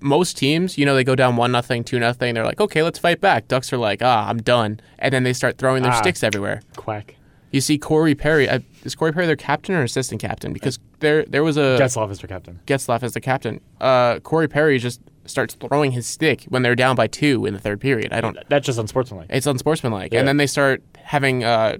most teams, you know, they go down one nothing, two nothing. They're like, okay, let's fight back. Ducks are like, ah, I'm done, and then they start throwing their Ah. sticks everywhere. Quack. You see Corey Perry. Uh, is Corey Perry their captain or assistant captain? Because there there was a Getzlaf is their captain. Getzlaf is the captain. Uh, Corey Perry just starts throwing his stick when they're down by two in the third period. I don't. That's just unsportsmanlike. It's unsportsmanlike, Yeah. and then they start having uh,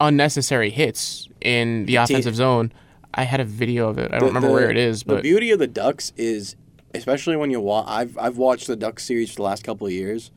unnecessary hits in the offensive zone. I had a video of it. I don't remember the- where it is, but the beauty of the Ducks is, especially when you watch. I've I've watched the Ducks series for the last couple of years,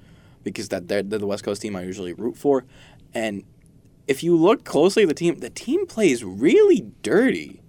because that they're, they're the West Coast team I usually root for, and if you look closely at the team, the team plays really dirty,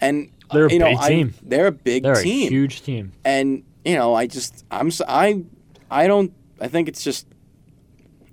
and They're a you know, big I- team. they're a big They're team, a huge team. and you know, I just I'm I I don't I think it's just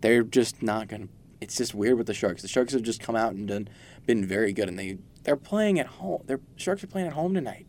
they're just not gonna. It's just weird with the Sharks. The Sharks have just come out and done been very good, and they they're playing at home. Their Sharks are playing at home tonight.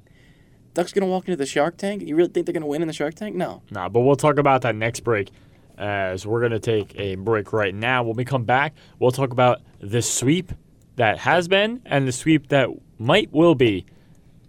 Ducks gonna walk into the Shark Tank. You really think they're gonna win in the Shark Tank? No. Nah, but we'll talk about that next break. As we're gonna take a break right now. When we come back, we'll talk about the sweep that has been and the sweep that might will be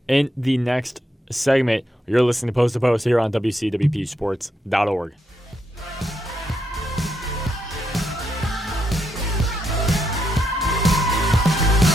in the next segment. You're listening to Post to Post here on WCWPSports.org.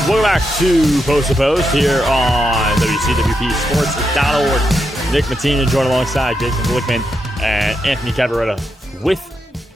Welcome back to Post to Post here on WCWPSports.org. Nick Matina joined alongside Jason Glickman and Anthony Cavaretta with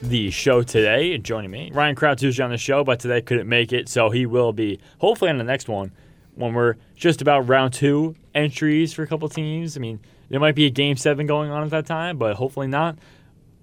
the show today. Joining me, Ryan Kraut's usually on the show, but today couldn't make it, so he will be hopefully on the next one when we're just about round two entries for a couple teams. I mean, there might be a game seven going on at that time, but hopefully not.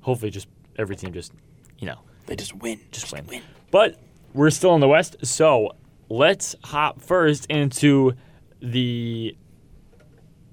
Hopefully, just every team just you know They just win. just win. Win. But we're still in the West, so let's hop first into the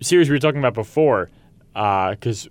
series we were talking about before, because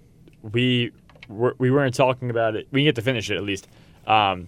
we were, we weren't talking about it. We get to finish it at least. Um,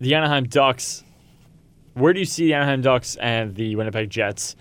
the Anaheim Ducks. Where do you see the Anaheim Ducks and the Winnipeg Jets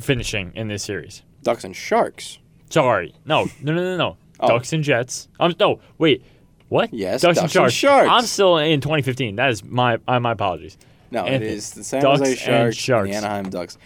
finishing in this series? Ducks and Sharks. Sorry, no, no, no, no, no. Oh. Ducks and Jets. Um, no, wait, what? Yes, Ducks, Ducks and and Sharks. Sharks. I'm still in 2015. That is my uh, my apologies. No, Anthony, it is the San Ducks Jose Sharks and, Sharks. the Anaheim Ducks.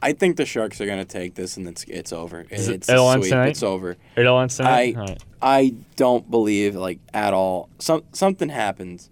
I think the Sharks are gonna take this, and it's it's over. It it's it'll sweep. It's over. It ends tonight. I- All right. I don't believe like at all. Some something happened.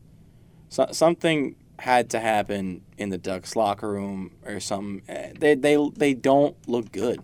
So, something had to happen in the Ducks locker room or something. Eh, They they they don't look good.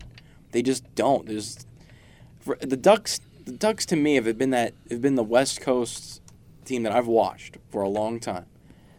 They just don't. There's the Ducks. The Ducks to me have been that have been the West Coast team that I've watched for a long time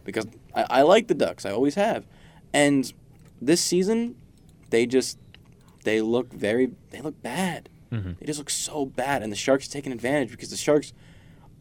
because I, I like the Ducks. I always have, and this season they just they look very they look bad. Mm-hmm. They just look so bad, and the Sharks taking advantage because the Sharks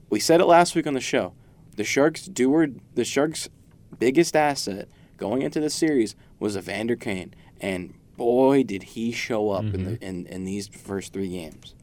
we said it last week on the show. The Sharks do or the Sharks' biggest asset going into the series was Evander Kane, and boy did he show up in the mm-hmm. in, in these first three games.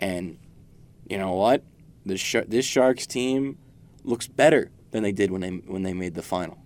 And you know what? The Sh- this Sharks team looks better than they did when they when they made the final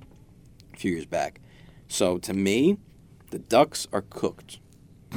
a few years back. So to me, the Ducks are cooked.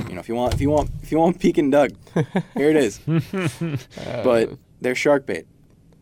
You know, if you want, if you want, if you want Pekin Doug, here it is. but they're shark bait.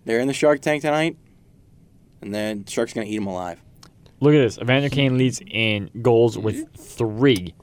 They're in the Shark Tank tonight, and then Shark's gonna eat them alive. Look at this. Evander Kane leads in goals with mm-hmm. three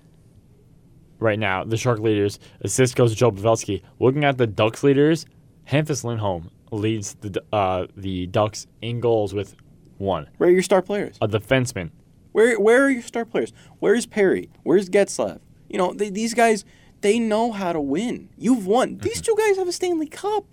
right now. The Shark leaders. Assist goes to Joe Pavelski. Looking at the Ducks leaders, Hampus Lindholm leads the uh, the Ducks in goals with one. Where are your star players? A defenseman. Where where are your star players? Where's Perry? Where's Getzlaf? You know, they, these guys, they know how to win. You've won. These two guys have a Stanley Cup.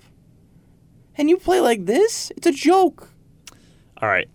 And you play like this? It's a joke. All right.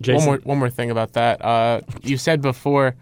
Jason. One more one more thing about that. Uh, you said before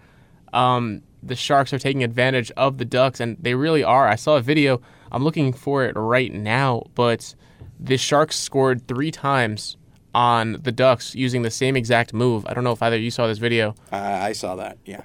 um, the Sharks are taking advantage of the Ducks, and they really are. I saw a video. I'm looking for it right now, but the Sharks scored three times on the Ducks using the same exact move. I don't know if either of you saw this video. Uh, I saw that. Yeah.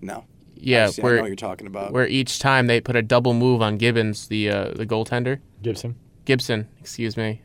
No. Yeah, I, see, I know where what you're talking about. where each time they put a double move on Gibbons, the uh, the goaltender. Gibson. Gibson, excuse me,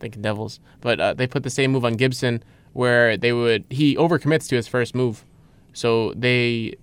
thinking Devils, but uh, they put the same move on Gibson where they would he overcommits to his first move, so they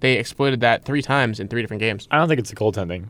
they exploited that three times in three different games. I don't think it's the goaltending.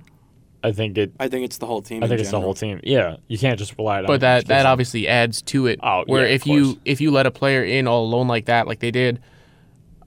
I think it. I think it's the whole team. I in think it's the whole team. Yeah, you can't just rely on. But that that obviously adds to it. Oh, where yeah, if of you if you let a player in all alone like that, like they did,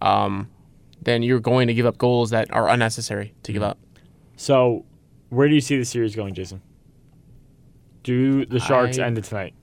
um, then you're going to give up goals that are unnecessary to Mm-hmm. give up. So, where do you see the series going, Jason? Do the Sharks I- end it tonight?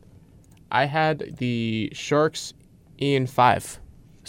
I had the Sharks in five,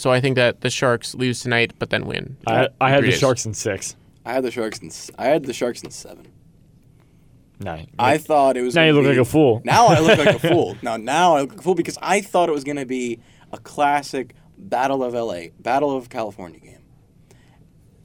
so I think that the Sharks lose tonight, but then win. I, I had three the days. Sharks in six. I had the Sharks in. s- I had the Sharks in seven. Nine. I thought it was. now you look be- like a fool. Now I look like a fool. Now, now I look like a fool because I thought it was going to be a classic Battle of LA, Battle of California game.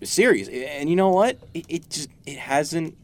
Series, and you know what? It, it just it hasn't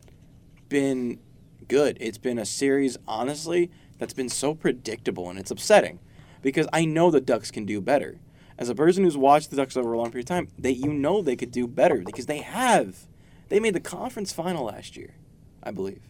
been good. It's been a series, honestly, that's been so predictable, and it's upsetting because I know the Ducks can do better. As a person who's watched the Ducks over a long period of time, that you know they could do better because they have. They made the conference final last year, I believe.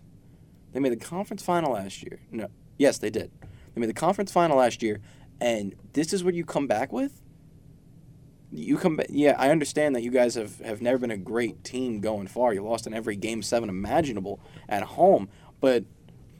They made the conference final last year. No, yes, they did. They made the conference final last year, and this is what you come back with. You come back. Yeah, I understand that you guys have, have never been a great team going far. You lost in every game seven imaginable at home, but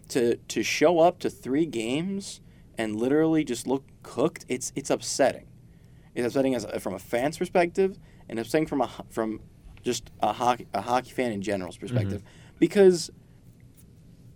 to to show up to three games and literally just look cooked, it's it's upsetting. It's upsetting as a, from a fan's perspective, and upsetting from a from just a hockey a hockey fan in general's mm-hmm. perspective, because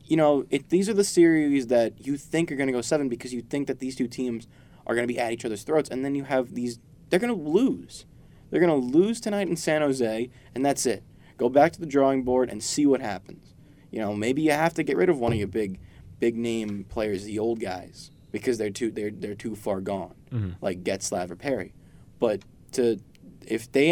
you know, it, these are the series that you think are going to go seven because you think that these two teams are going to be at each other's throats, and then you have these. They're going to lose. They're going to lose tonight in San Jose, and that's it. Go back to the drawing board and see what happens. You know, maybe you have to get rid of one of your big, big name players, the old guys, because they're too they're they're too far gone, mm-hmm. like Getzlaf or Perry. But to if they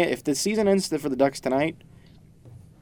if the season ends for the Ducks tonight,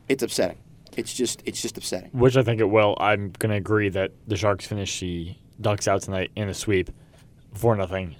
it's upsetting. It's just it's just upsetting. Which I think it will. I'm gonna agree that the Sharks finish the Ducks out tonight in a sweep, for nothing,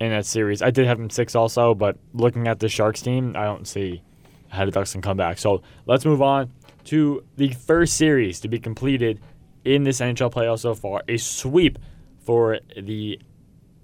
in that series. I did have them six also, but looking at the Sharks team, I don't see how the Ducks can come back. So let's move on to the first series to be completed in this NHL playoff so far. A sweep for the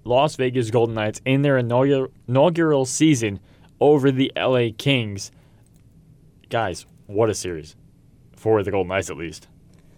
Las Vegas Golden Knights in their inaugural, inaugural season over the LA Kings. Guys, what a series for the Golden Knights at least.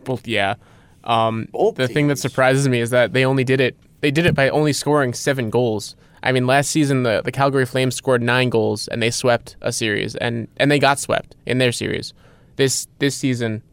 Well, yeah. Um, Both the thing that surprises me is that they only did it. They did it by only scoring seven goals. I mean, last season the, the Calgary Flames scored nine goals and they swept a series, and, and they got swept in their series. This this season,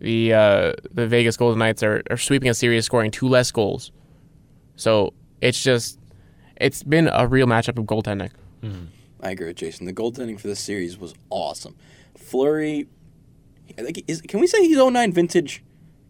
the uh, the Vegas Golden Knights are, are sweeping a series, scoring two less goals. So it's just it's been a real matchup of goaltending. I agree with Jason. The goaltending for this series was awesome. Fleury, I think is. Can we say he's 09 vintage?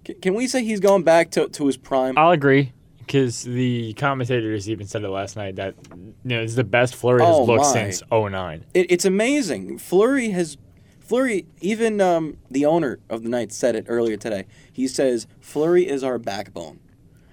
Can, can we say he's going back to, to his prime? I'll agree because the commentators even said it last night that you know it's the best Fleury has Oh, looked my. since 09. It, it's amazing. Fleury has. Fleury, even um, the owner of the Knights said it earlier today. He says Fleury is our backbone,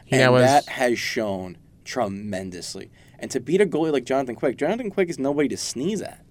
and now has- that has shown tremendously. And to beat a goalie like Jonathan Quick, Jonathan Quick is nobody to sneeze at.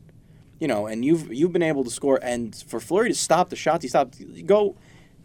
You know, and you've you've been able to score, and for Fleury to stop the shots he stopped, go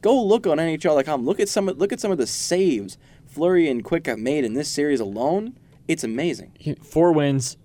go look on NHL.com. Look at some look at some of the saves Fleury and Quick have made in this series alone. It's amazing. Four wins,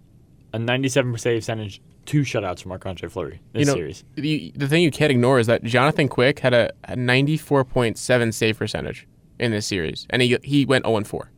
a 97% save percentage, two shutouts from Marc-Andre Fleury this you know, series. The, the thing you can't ignore is that Jonathan Quick had a, a 94.7 save percentage in this series, and he he went 0 4.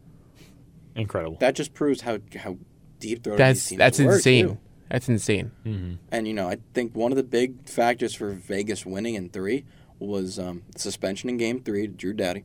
Incredible. That just proves how how deep throated these That's teams that's were, insane. too. That's insane. And you know, I think one of the big factors for Vegas winning in three was um, suspension in Game Three to Drew Doughty.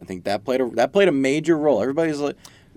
I think that played a that played a major role. Everybody's like,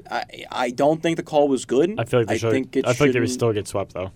I I don't think the call was good. I feel like they I should. think it I feel like they would still get swept though.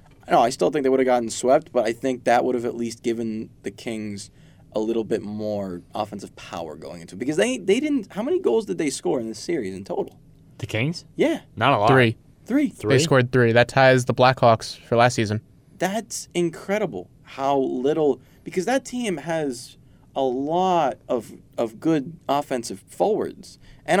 No, I still think they would have gotten swept, but I think that would have at least given the Kings a little bit more offensive power going into it because they they didn't. How many goals did they score in this series in total? The Kings? Yeah, Not a lot. Three. three. Three. They scored three. That ties the Blackhawks for last season. that's incredible how little because that team has a lot of of good offensive forwards and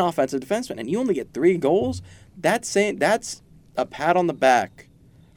offensive defensemen and you only get three goals that's saying that's a pat on the back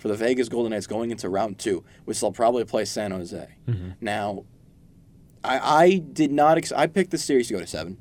for the Vegas Golden Knights going into round two which they'll probably play San Jose. Mm-hmm. Now I I did not ex- I picked the series to go to seven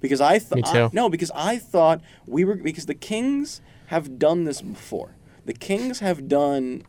because I thought no because I thought we were because the Kings have done this before. The Kings have done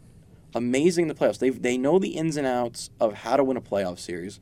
amazing in the playoffs. They they know the ins and outs of how to win a playoff series,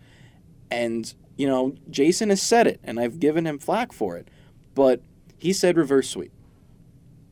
and you know Jason has said it, and I've given him flack for it, but he said reverse sweep.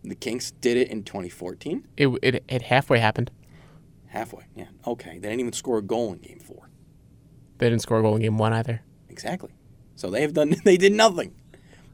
The Kings did it in 2014, It it, it halfway happened. halfway. Yeah, okay. They didn't even score a goal in Game Four. They didn't score a goal in game one either. Exactly. So they have done. They did nothing.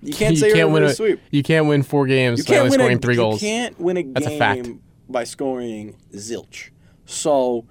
You can't say you say can't win a sweep. you can't win four games You by only can't win scoring a, three you can't win a That's a game fact. by scoring zilch. So,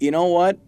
you know what?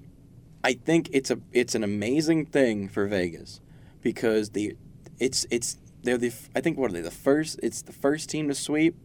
I think it's a it's an amazing thing for Vegas because the it's it's they're the I think what are they the first it's the first team to sweep.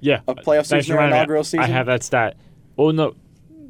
Yeah. A playoff season or inaugural I season? have that stat. Oh no,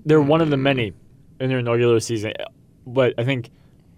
they're one of the many in their inaugural season, but I think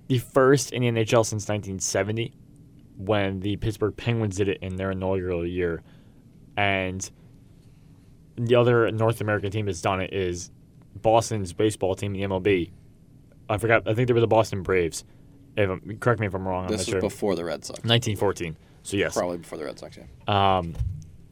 the first in the NHL since 1970, when the Pittsburgh Penguins did it in their inaugural year, and the other North American team that's done it is Boston's baseball team, the MLB. I forgot. I think they were the Boston Braves. If I'm- correct me if I'm wrong. I'm This not was sure. before the Red Sox. 1914. So yes. Probably before the Red Sox. Yeah. Um,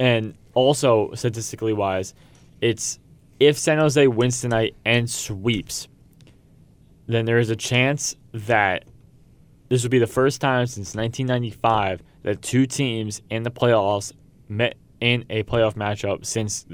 and also statistically wise, it's if San Jose wins tonight and sweeps, then there is a chance that this would be the first time since 1995 that two teams in the playoffs met in a playoff matchup since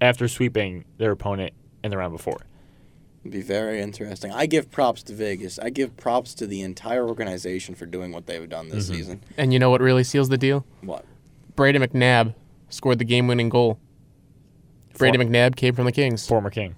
after sweeping their opponent in the round before. It'd be very interesting. I give props to Vegas. I give props to the entire organization for doing what they've done this mm-hmm. season. And you know what really seals the deal? What? Brady McNabb scored the game-winning goal. Brady For- McNabb came from the Kings. Former King.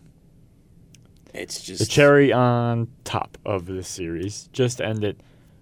It's just The cherry on top of this series just end it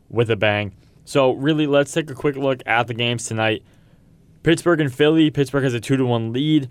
with a bang. So really, let's take a quick look at the games tonight. Pittsburgh and Philly. Pittsburgh has a two to one lead.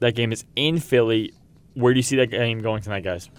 That game is in Philly. Where do you see that game going tonight, guys?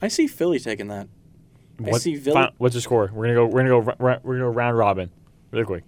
I see Philly taking that. I see Philly- fin- what's the score? We're gonna go. We're gonna go. ra- ra- We're gonna go round robin, really quick.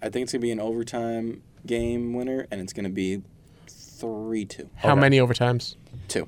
I think it's gonna be an overtime game winner, and it's gonna be three two. How Okay. many overtimes? Two.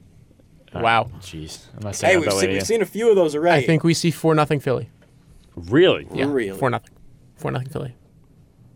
Wow. Jeez, I'm not saying Hey, we've that seen, we've seen a few of those already. I think we see four nothing Philly. Really? Yeah, Really? four nothing. Four nothing Philly.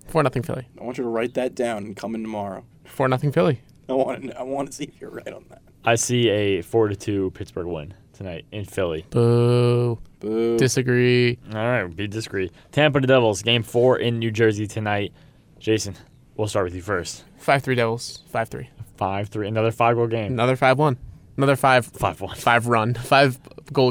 Four nothing Philly. I want you to write that down and come in tomorrow. Four nothing Philly. I want to, I want to see if you're right on that. I see a four to two Pittsburgh win tonight in Philly. Boo. Boo. Disagree. All right, be discreet. Tampa the Devils, game four in New Jersey tonight. Jason, we'll start with you first. Five three Devils. Five three. Five three, another five goal game. Another five one. Another five Five one. five run. Five goal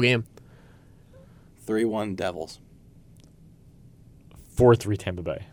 game. Three one Devils. Four three Tampa Bay.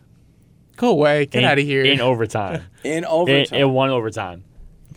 Go away. Get In- out of here. In overtime. In in, overtime. in one overtime.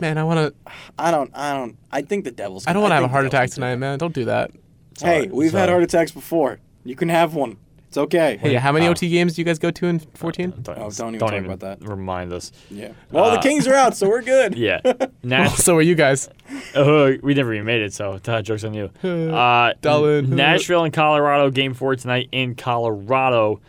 man, I want to. I don't. I don't. I think the Devils. I don't want to have a heart attack Devils can do tonight, man. Don't do that. it. Hey, Sorry, we've had heart attacks before. You can have one. It's okay. Hey, how many. OT games do you guys go to in 14? Don't, Oh, don't even talk about that. Remind us. Yeah. Well, the Uh, Kings are out, so we're good. Yeah. Well, Nash- so are you guys. uh, we never even made it, so uh, joke's on you. Uh, Darling. Nashville and Colorado, game four tonight in Colorado.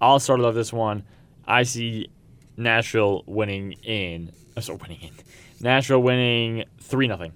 I'll start off this one. I see Nashville winning in. I'm sorry, winning in. Nashville winning three nothing.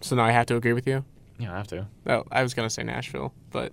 So now I have to agree with you. Yeah, I have to. Oh, I was gonna say Nashville, but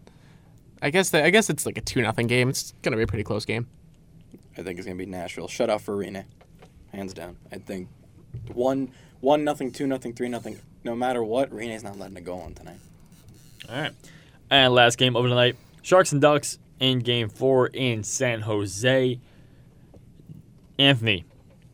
I guess that I guess it's like a two nothing game. It's gonna be a pretty close game. I think it's gonna be Nashville. Shut out for Rinne, hands down. I think one one nothing, two nothing, three nothing. No matter what, Rinne's not letting it go on tonight. All right. And last game of the night Sharks and Ducks in game four in San Jose. Anthony,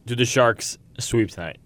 do the Sharks sweep tonight?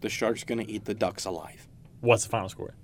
The Sharks gonna eat the Ducks alive. What's the final score?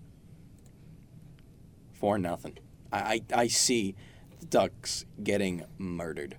Four nothing. I, I I see the Ducks getting murdered.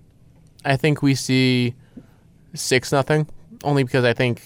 I think we see six nothing, only because I think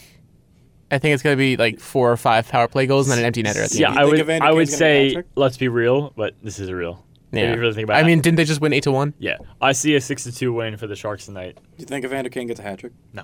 I think it's gonna be like four or five power play goals and then an empty netter at the Yeah, end. You I think would. Evander I would Kane's gonna get a say let's be real, but this is real. If you really think about I it. mean, didn't they just win eight to one? yeah, I see a six to two win for the Sharks tonight. Do you think Evander Kane gets a hat trick? No,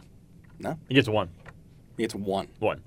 No, he gets one. he gets one. One.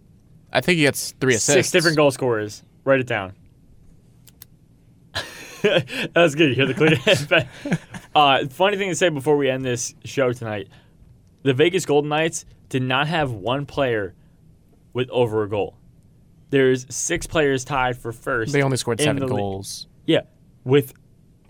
I think he gets three assists. Six different goal scorers. Write it down. That's good. You hear the click. uh, funny thing to say before we end this show tonight: the Vegas Golden Knights did not have one player with over a goal. There's six players tied for first. They only scored seven the le- goals. yeah, with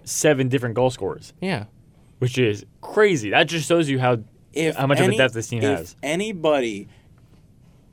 seven different goal scorers, Yeah. which is crazy. That just shows you how If how much of a depth this team if has. anybody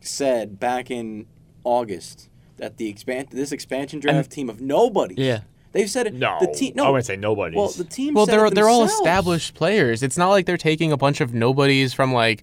said back in August that the expand this expansion draft team of nobody, Yeah. They've said it. No, the team. No, I wouldn't say nobody's. Well, the team. Well, said they're it they're all established players. It's not like they're taking a bunch of nobodies from like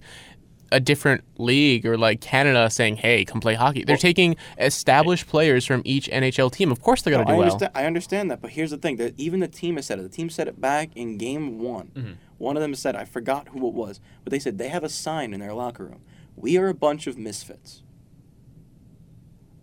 a different league or like Canada saying, "Hey, come play hockey." They're taking established players from each NHL team. Of course, they're gonna I do well. understand. I understand that, but here's the thing: that even the team has said it. The team said it back in game one. Mm-hmm. One of them said, I forgot who it was, but they said they have a sign in their locker room. We are a bunch of misfits.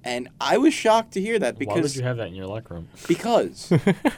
And I was shocked to hear that because Why would you have that in your locker room? because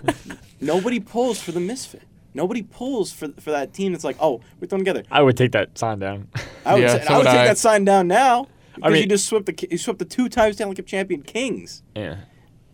nobody pulls for the misfit. Nobody pulls for for that team that's like, oh, we're thrown together. I would take that sign down. I would, Yeah, say, so I would would take that sign down now because mean- you just swept the you swept the two times Stanley Cup champion Kings. Yeah.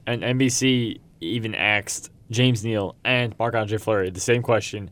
And NBC even asked James Neal and Marc Andre Fleury the same question.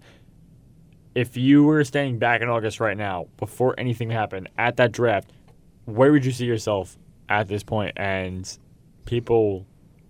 If you were standing back in August right now, before anything happened at that draft, where would you see yourself at this? And people,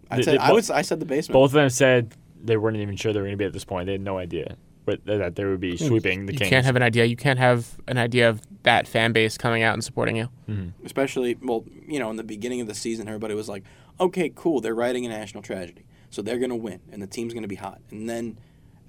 I said they I bo- would I said the basement. both of them said they weren't even sure they were going to be at this point. They had no idea but that they would be sweeping the you Kings. can't have an idea. You can't have an idea of that fan base coming out and supporting you. Mm-hmm. especially well you know in the beginning of the season everybody was like okay cool they're writing a national tragedy so they're going to win and the team's going to be hot and then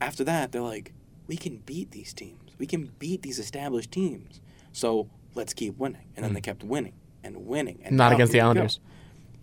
after that they're like we can beat these teams we can beat these established teams so let's keep winning and then mm-hmm. they kept winning and winning and Not against the here go. Islanders.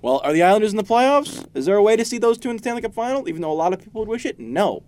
well are the islanders in the playoffs is there a way to see those two in the stanley cup final even though a lot of people would wish it no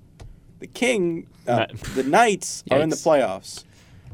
the king uh, the knights are in the playoffs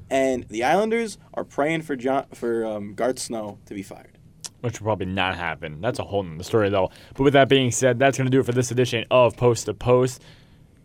and the islanders are praying for John for um, Garth Snow to be fired which will probably not happen. That's a whole nother story, though. But with that being said, that's going to do it for this edition of Post to Post.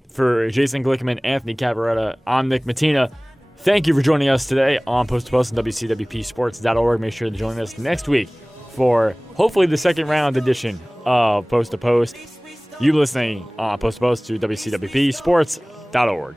For Jason Glickman, Anthony Cavaretta, I'm Nick Matina. Thank you for joining us today on Post to Post on WCWPSports.org. Make sure to join us next week for hopefully the second round edition of Post to Post. You listening on Post to Post to WCWPSports.org.